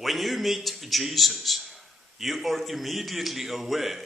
When you meet Jesus, you are immediately aware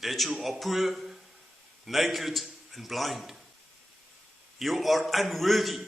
that you are poor, naked, and blind. You are unworthy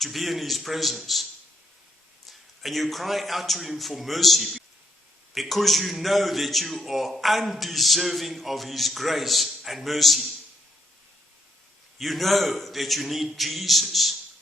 to be in His presence. And you cry out to Him for mercy because you know that you are undeserving of His grace and mercy. You know that you need Jesus.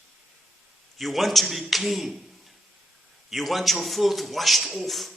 You want to be clean. You want your filth washed off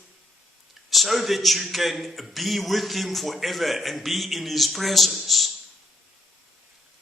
so that you can be with Him forever and be in His presence.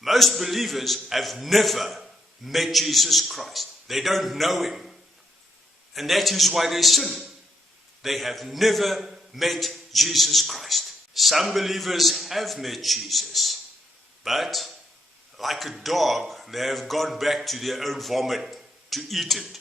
Most believers have never met Jesus Christ, they don't know Him. And that is why they sin. They have never met Jesus Christ. Some believers have met Jesus, but like a dog, they have gone back to their own vomit to eat it.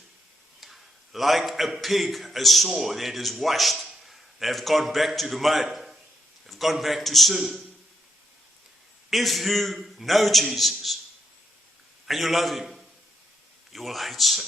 Like a pig, a sore that is washed, they have gone back to the mud, they've gone back to sin. If you know Jesus and you love Him, you will hate sin.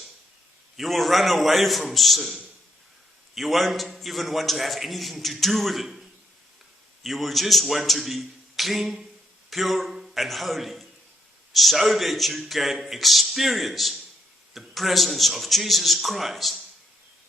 You will run away from sin. You won't even want to have anything to do with it. You will just want to be clean, pure, and holy so that you can experience the presence of Jesus Christ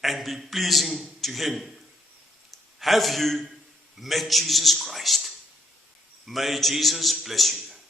and be pleasing to Him. Have you met Jesus Christ? May Jesus bless you.